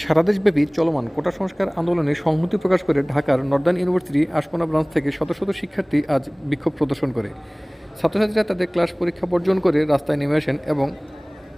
সারা দেশব্যাপী চলমান কোটা সংস্কার আন্দোলনে সংহতি প্রকাশ করে ঢাকার নর্দার্ন ইউনিভার্সিটি আশকোনা ব্রাঞ্চ থেকে শত শত শিক্ষার্থী আজ বিক্ষোভ প্রদর্শন করে। ছাত্রছাত্রীরা তাদের ক্লাস পরীক্ষা বর্জন করে রাস্তায় নেমে আসেন এবং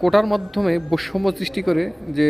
কোটার মাধ্যমে বৈষম্য সৃষ্টি করে যে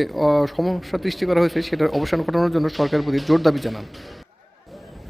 সমস্যা সৃষ্টি করা হয়েছে সেটার অবসান ঘটানোর জন্য সরকারের প্রতি জোর দাবি জানান।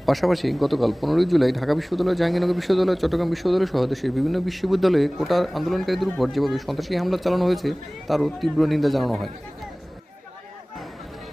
পাশাপাশি গতকাল পনেরোই জুলাই ঢাকা বিশ্ববিদ্যালয়, জাহাঙ্গীরনগর বিশ্ববিদ্যালয়, চট্টগ্রাম বিশ্ববিদ্যালয় সহ দেশের বিভিন্ন বিশ্ববিদ্যালয়ে কোটার আন্দোলনকারীদের উপর যেভাবে সন্ত্রাসী হামলা চালানো হয়েছে, তারও তীব্র নিন্দা জানানো হয়।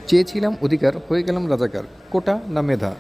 চেয়েছিলাম অধিকার, হয়ে গেলাম রাজাকার, কোটা না মেধা।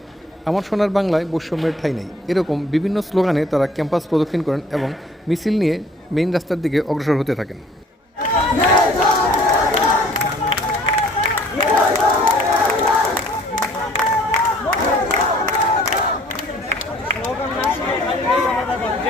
আমার সোনার বাংলায় বৈষম্যের ঠাঁই নেই। এরকম বিভিন্ন স্লোগানে তারা ক্যাম্পাস প্রদক্ষিণ করেন এবং মিছিল নিয়ে মেইন রাস্তার দিকে অগ্রসর হতে থাকেন।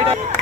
right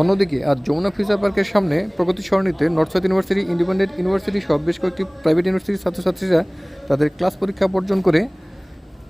অন্যদিকে আজ যমুনা ফিউচার পার্কের সামনে প্রগতি সরণিতে North South University, Independent University সহ বেশ কয়েকটি প্রাইভেট ইউনিভার্সিটির ছাত্রছাত্রীরা তাদের ক্লাস পরীক্ষা বর্জন করে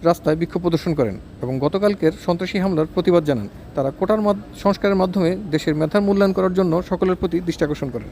রাস্তায় বিক্ষোভ প্রদর্শন করেন এবং গতকালকের সন্ত্রাসী হামলার প্রতিবাদ জানান। তারা কোটার সংস্কারের মাধ্যমে দেশের মেধার মূল্যায়ন করার জন্য সকলের প্রতি দৃষ্টি আকর্ষণ করেন।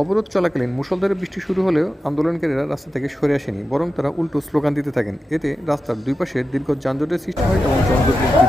অবরোধ চলাকালীন মুষলধারে বৃষ্টি শুরু হলেও আন্দোলনকারীরা রাস্তা থেকে সরে আসেনি, বরং তারা উল্টো স্লোগান দিতে থাকেন। এতে রাস্তার দুই পাশে দীর্ঘ যানজটের সৃষ্টি হয় এবং যানজট বৃদ্ধি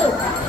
Oh!